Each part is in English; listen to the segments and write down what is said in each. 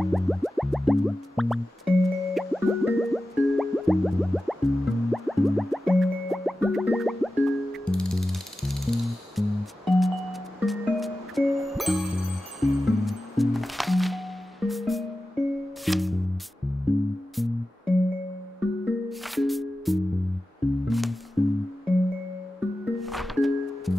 you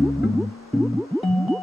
Woo-hoo-hoo!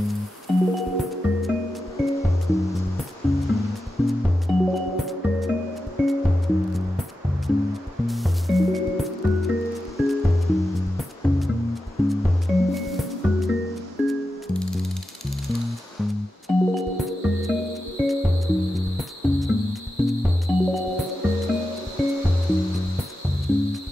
うん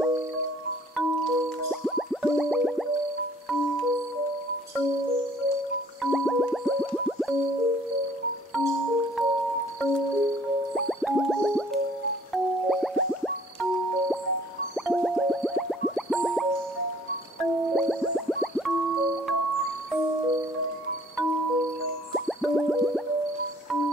you.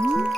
Hmm?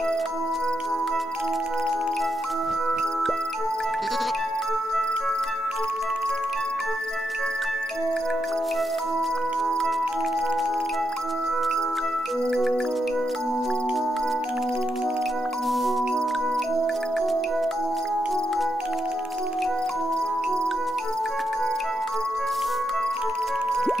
Thank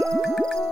you.